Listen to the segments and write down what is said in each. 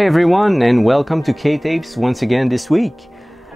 Hi everyone and welcome to K-Tapes once again this week.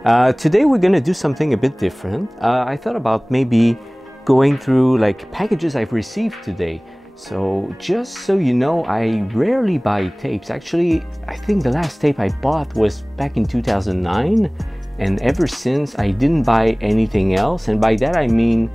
Uh, today we're gonna do something a bit different. Uh, I thought about maybe going through like packages I've received today. So just so you know, I rarely buy tapes. Actually, I think the last tape I bought was back in 2009 and ever since I didn't buy anything else. And by that I mean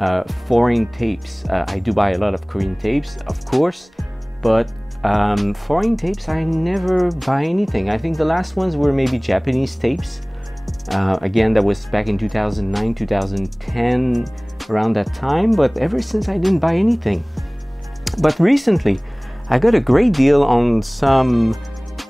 uh, foreign tapes. Uh, I do buy a lot of Korean tapes, of course, but um, foreign tapes, I never buy anything. I think the last ones were maybe Japanese tapes. Uh, again, that was back in 2009, 2010, around that time. But ever since, I didn't buy anything. But recently, I got a great deal on some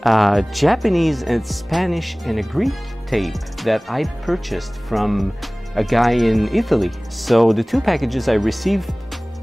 uh, Japanese and Spanish and a Greek tape that I purchased from a guy in Italy. So the two packages I received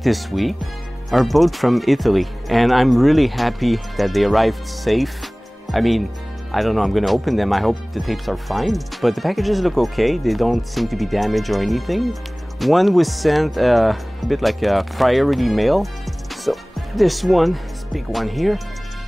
this week are boat from Italy and I'm really happy that they arrived safe. I mean, I don't know, I'm gonna open them. I hope the tapes are fine, but the packages look okay. They don't seem to be damaged or anything. One was sent uh, a bit like a priority mail. So this one, this big one here,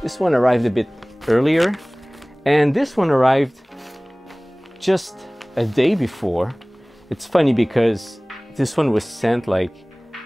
this one arrived a bit earlier and this one arrived just a day before. It's funny because this one was sent like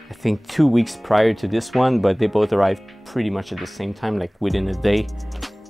I think two weeks prior to this one, but they both arrived pretty much at the same time, like within a day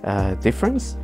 uh, difference.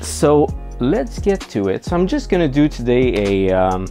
So let's get to it. So I'm just gonna do today a um,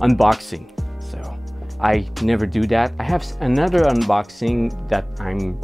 unboxing. So I never do that. I have another unboxing that I'm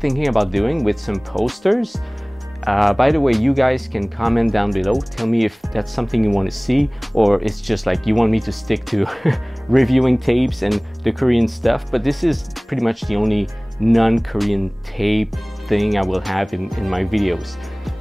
thinking about doing with some posters. Uh, by the way, you guys can comment down below. Tell me if that's something you want to see or it's just like you want me to stick to reviewing tapes and the Korean stuff. But this is pretty much the only non-Korean tape thing I will have in, in my videos.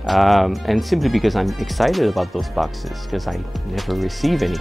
Um, and simply because I'm excited about those boxes because I never receive any.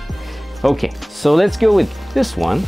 Okay, so let's go with this one.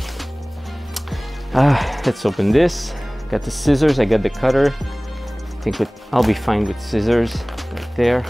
Uh, let's open this. Got the scissors, I got the cutter. I think with, I'll be fine with scissors right there.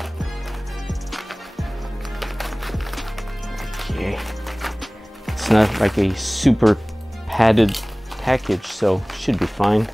It's not like a super padded package, so should be fine.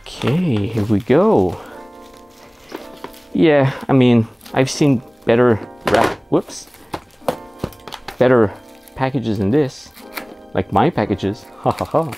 Okay, here we go. Yeah, I mean, I've seen better wrap, whoops, better packages than this, like my packages, ha ha ha.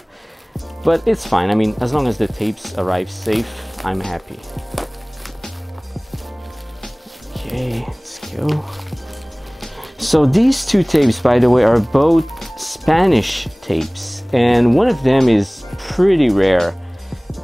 But it's fine, I mean, as long as the tapes arrive safe, I'm happy. Okay, let's go. So these two tapes, by the way, are both Spanish tapes, and one of them is pretty rare.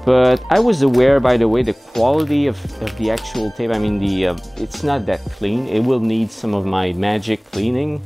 But I was aware, by the way, the quality of, of the actual tape, I mean, the uh, it's not that clean. It will need some of my magic cleaning.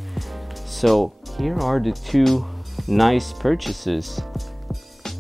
So here are the two nice purchases.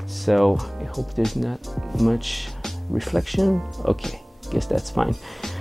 So I hope there's not much reflection okay guess that's fine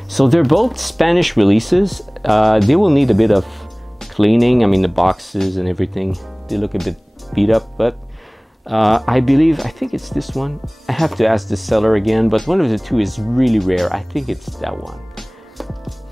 so they're both spanish releases. Uh, they will need a bit of cleaning. I mean the boxes and everything they look a bit beat up but uh, i believe i think it's this one. I have to ask the seller again but one of the two is really rare. I think it's that one.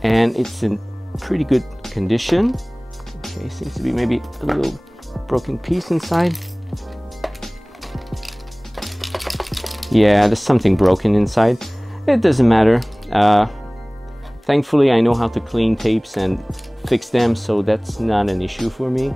And it's in pretty good condition. Okay seems to be maybe a little broken piece inside. Yeah, there's something broken inside. It doesn't matter. Uh, thankfully, I know how to clean tapes and fix them, so that's not an issue for me.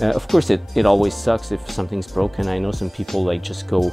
Uh, of course, it, it always sucks if something's broken. I know some people like just go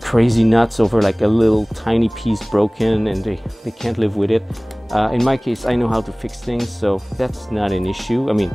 crazy nuts over like a little tiny piece broken and they, they can't live with it. Uh, in my case, I know how to fix things, so that's not an issue. I mean,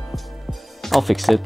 I'll fix it.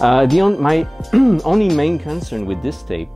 Uh, the on, my only main concern with this tape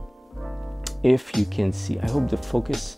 if you can see i hope the focus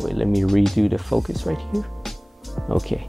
wait let me redo the focus right here okay.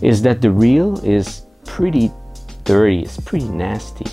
Is that the reel is pretty dirty. It's pretty nasty.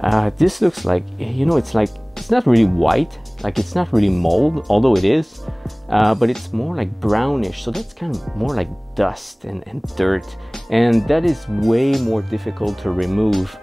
Uh, this looks like you know it's like it's not really white. Like it's not really mold although it is. Uh, but it's more like brownish. So that's kind of more like dust and, and dirt. And that is way more difficult to remove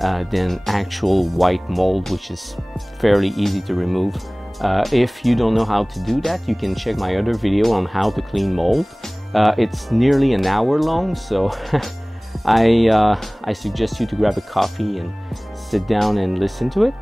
uh, than actual white mold which is fairly easy to remove uh, if you don't know how to do that, you can check my other video on how to clean mold. Uh, it's nearly an hour long, so I, uh, I suggest you to grab a coffee and sit down and listen to it.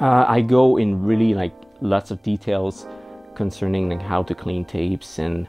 Uh, I go in really like lots of details concerning like how to clean tapes and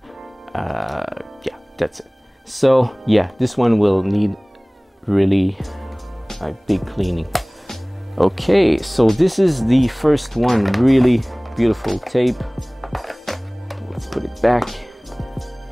uh, yeah, that's it. So yeah, this one will need really a big cleaning. Okay, so this is the first one, really beautiful tape. Let's put it back.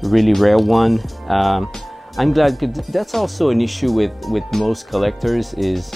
Really rare one. Um, I'm glad that's also an issue with with most collectors is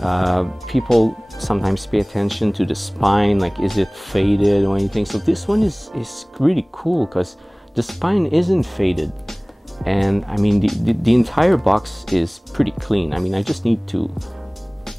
uh, people sometimes pay attention to the spine, like is it faded or anything. So this one is is really cool because the spine isn't faded and I mean the, the, the, entire box is pretty clean I mean I just need to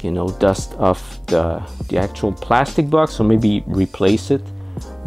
you know dust off the the actual plastic box or maybe replace it.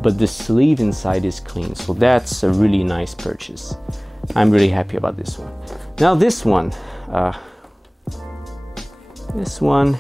But the sleeve inside is clean so that's a really nice purchase. I'm really happy about this one. Now this one uh, this one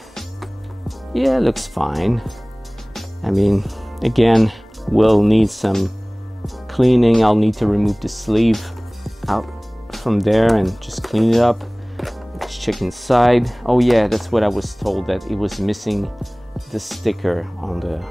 yeah looks fine. I mean again we'll need some cleaning. I'll need to remove the sleeve out from there and just clean it up. Let's check inside. Oh yeah, that's what I was told that it was missing the sticker on the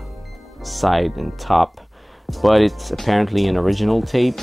side and top. But it's apparently an original tape.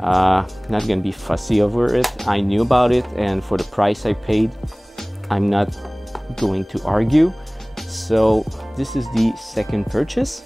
Uh, not gonna be fussy over it. I knew about it and for the price I paid, I'm not going to argue. So this is the second purchase.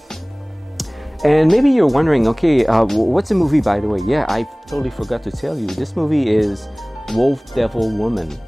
And maybe you're wondering, okay, uh, what's the movie by the way? Yeah, I totally forgot to tell you. This movie is Wolf Devil Woman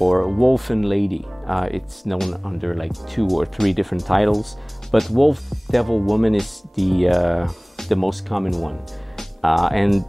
or Wolfen Lady. Uh, it's known under like two or three different titles, but Wolf Devil Woman is the uh, the most common one. Uh, and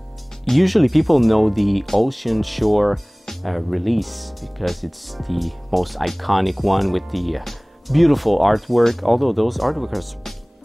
usually people know the Ocean Shore uh, release because it's the most iconic one with the uh, beautiful artwork. Although those artworks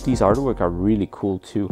these artwork are really cool too.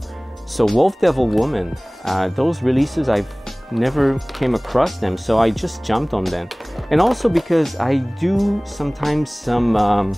So Wolf Devil Woman, uh, those releases I've never came across them, so I just jumped on them. And also because I do sometimes some um,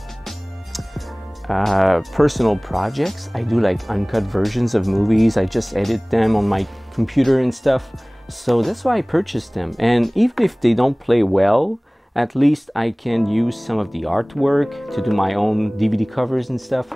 uh, personal projects. I do like uncut versions of movies. I just edit them on my computer and stuff. So that's why I purchased them. And even if they don't play well, at least I can use some of the artwork to do my own DVD covers and stuff.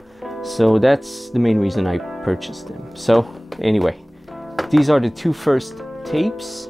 So that's the main reason I purchased them. So anyway, these are the two first tapes.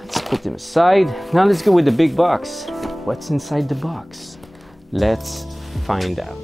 Let's put them aside. Now let's go with the big box. What's inside the box? Let's find out.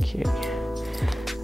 Okay.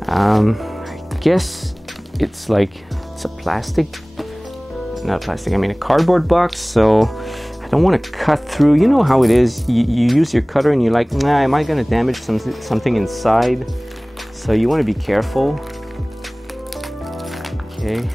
Um, I guess it's like, it's a plastic, not plastic, I mean a cardboard box. So I don't want to cut through. You know how it is. You, you use your cutter and you're like, nah, am I going to damage some, something inside? So you want to be careful. Okay.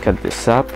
Cut this up.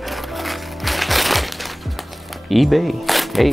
eBay. Hey.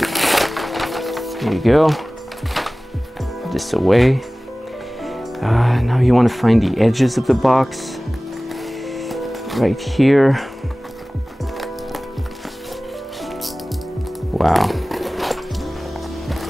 There you go. Put this away. Uh, now you want to find the edges of the box right here. Wow.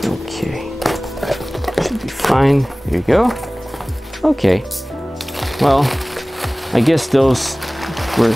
Okay. Should be fine. Here you go. Okay. Well, I guess those were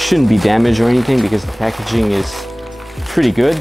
shouldn't be damaged or anything because the packaging is pretty good.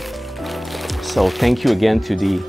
So thank you again to the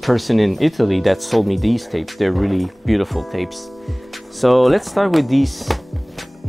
person in Italy that sold me these tapes. They're really beautiful tapes. So let's start with these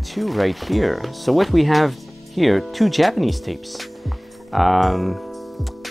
two right here. So what we have here, two Japanese tapes. Um,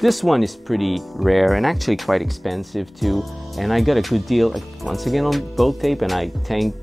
this one is pretty rare and actually quite expensive too. And I got a good deal uh, once again on both tape and I thank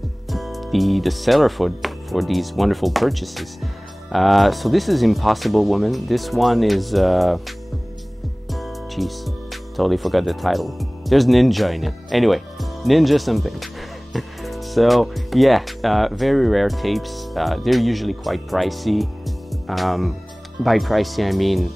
the, the seller for, for these wonderful purchases. Uh, so this is Impossible Woman. This one is, uh, geez, totally forgot the title. There's Ninja in it. Anyway, Ninja something. So yeah, uh, very rare tapes. Uh, they're usually quite pricey. Um, by pricey, I mean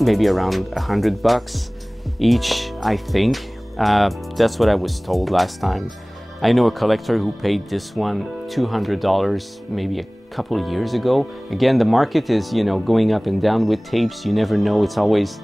maybe around a hundred bucks each, I think. Uh, that's what I was told last time. I know a collector who paid this one $200 maybe a couple years ago. Again, the market is, you know, going up and down with tapes. You never know. It's always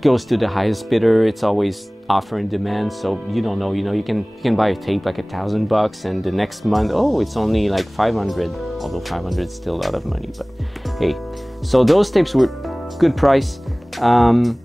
goes to the highest bidder. It's always offer and demand so you don't know you know you can you can buy a tape like a thousand bucks and the next month oh it's only like 500 although 500 is still a lot of money but hey so those tapes were good price um,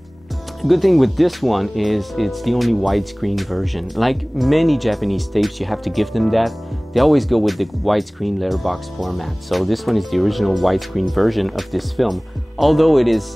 Good thing with this one is it's the only widescreen version. Like many Japanese tapes, you have to give them that. They always go with the widescreen letterbox format. So this one is the original widescreen version of this film, although it is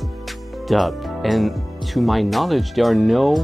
dubbed. And to my knowledge, there are no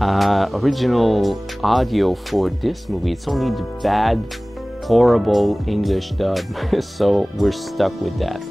uh, original audio for this movie. It's only the bad, horrible English dub. so we're stuck with that.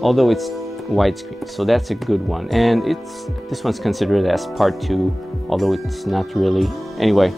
Although it's widescreen, so that's a good one. And it's this one's considered as part two, although it's not really. Anyway,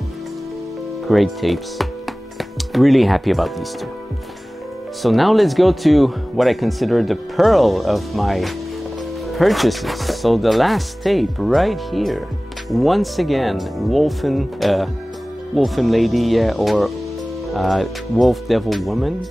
great tapes. Really happy about these two. So now let's go to what I consider the pearl of my purchases. So the last tape right here once again, Wolfen, uh, Wolfen Lady, yeah, or uh, Wolf Devil Woman.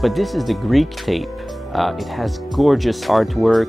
But this is the Greek tape. Uh, it has gorgeous artwork.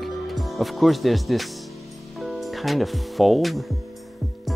Of course, there's this kind of fold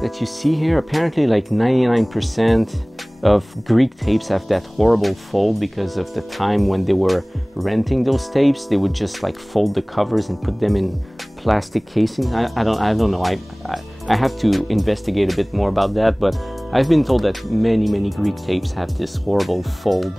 that you see here. Apparently, like 99% of Greek tapes have that horrible fold because of the time when they were renting those tapes. They would just like fold the covers and put them in plastic casing. I, I don't I don't know. I, I I have to investigate a bit more about that, but I've been told that many, many Greek tapes have this horrible fold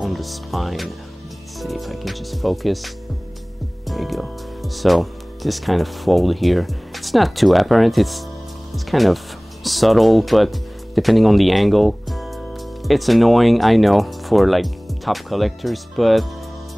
on the spine. See if I can just focus. There you go. So this kind of fold here, it's not too apparent. It's, it's kind of subtle, but depending on the angle, it's annoying, I know, for like top collectors, but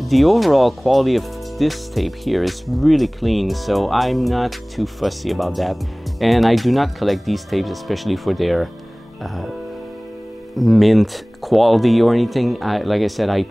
the overall quality of this tape here is really clean, so I'm not too fussy about that. And I do not collect these tapes, especially for their uh, mint quality or anything. I, like I said, I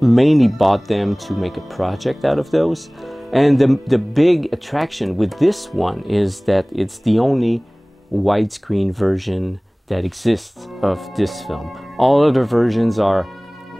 mainly bought them to make a project out of those. And the, the big attraction with this one is that it's the only widescreen version that exists of this film. All other versions are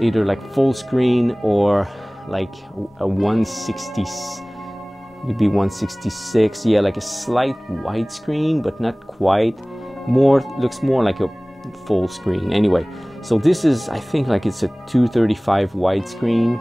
either like full screen or like a 160 maybe 166 yeah like a slight widescreen but not quite more looks more like a full screen anyway so this is I think like it's a 235 widescreen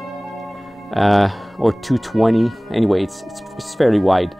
uh, or 220 anyway it's, it's, it's fairly wide.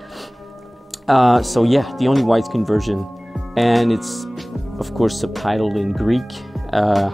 Uh, so yeah the only widescreen version and it's of course subtitled in Greek. Uh,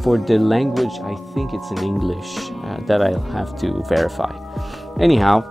for the language I think it's in English uh, that I'll have to verify. Anyhow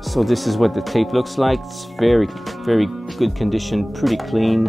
so this is what the tape looks like. It's very very good condition pretty clean.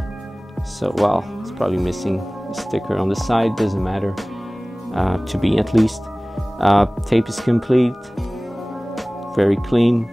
So well it's probably missing sticker on the side doesn't matter uh, to be at least. Uh, tape is complete very clean.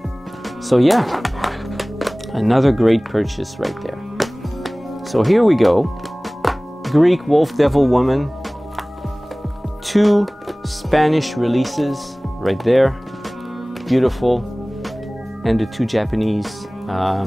So yeah another great purchase right there. So here we go. Greek Wolf Devil Woman. Two Spanish releases right there. Beautiful. And the two Japanese uh,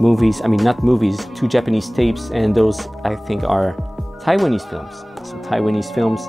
movies. I mean, not movies, two Japanese tapes, and those I think are Taiwanese films. So Taiwanese films,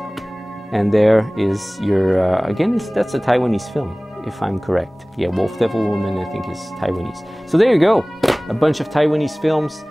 and there is your uh, again. that's a Taiwanese film, if I'm correct. Yeah, Wolf Devil Woman, I think is Taiwanese. So there you go, a bunch of Taiwanese films,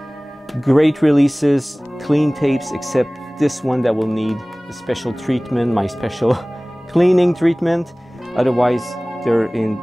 great releases, clean tapes, except this one that will need a special treatment, my special cleaning treatment. Otherwise, they're in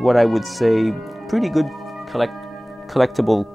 what I would say pretty good collect collectible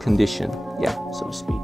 condition, yeah, so to speak.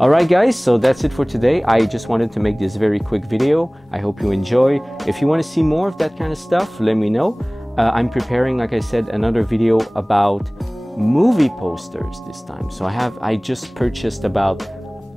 All right, guys, so that's it for today. I just wanted to make this very quick video. I hope you enjoy. If you want to see more of that kind of stuff, let me know. Uh, I'm preparing, like I said, another video about movie posters this time. So I have, I just purchased about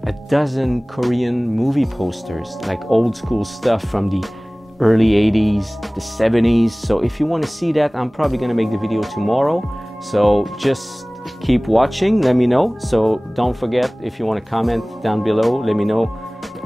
a dozen Korean movie posters, like old school stuff from the early 80s, the 70s. So if you want to see that, I'm probably going to make the video tomorrow. So just keep watching, let me know. So don't forget, if you want to comment down below, let me know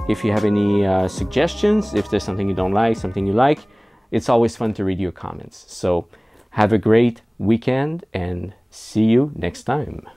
if you have any uh, suggestions, if there's something you don't like, something you like. It's always fun to read your comments. So have a great weekend and see you next time.